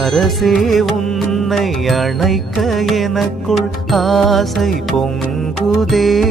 அரசே உன்னை அணைக்க எனக்குள் ஆசை பொங்குதே.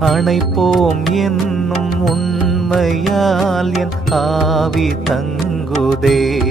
அணைப்போம் என்னும் உண்மையால் என் ஆவி தங்குதே.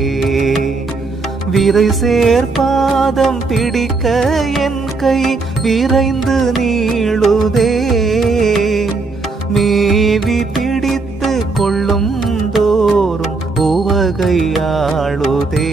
விரை சேர்பாதம் பிடிக்க என் கை விரைந்து நீளுதே. மேவி உவகையாளுதே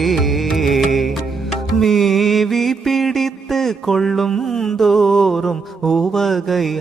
மேவி பிடித்து கொள்ளும் தோறும் உவகையாளுதே.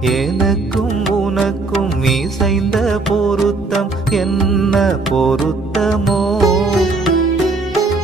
எனக்கும் உனக்கும் இசைந்த பொருத்தம் என்ன பொருத்தமோ?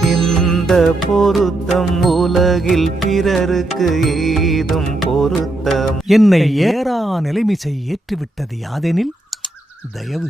இந்த பொருத்தம் உலகில் பிறருக்கு ஏதும் பொருத்தம்? என்னை ஏறா நிலைமிசை ஏற்றுவிட்டது யாதெனில்? தயவு.